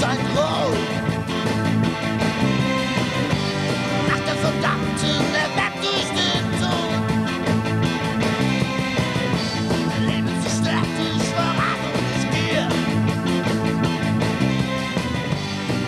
sein Paul. Nach der verdammten Erweckung den Tod. Leben zu schlecht, ich verrate und ich gehe.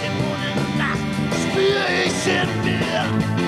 Dämonen Nacht spür ich in mir.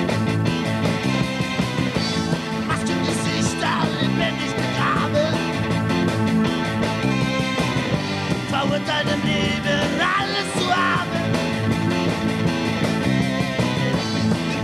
mit deinem Leben alles zu haben.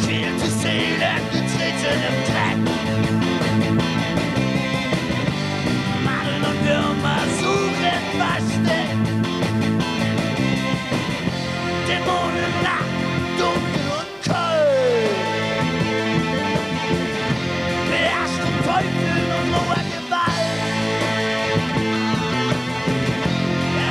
Gequälte Seelen, getreten im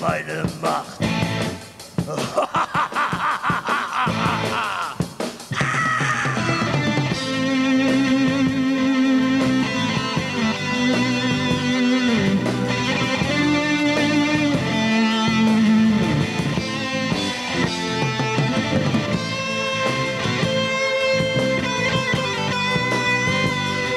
meine Macht.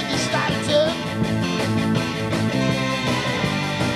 Gestalten.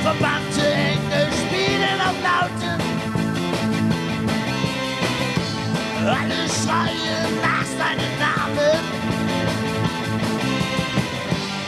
Verbannte Engel spielen auf Lauten. Alle schreien nach seinem Namen.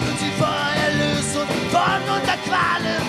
Und sie vor Erlösung von Qualen.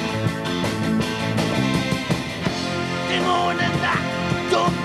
Dämonen nackt, dunkel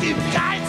Steve Geist.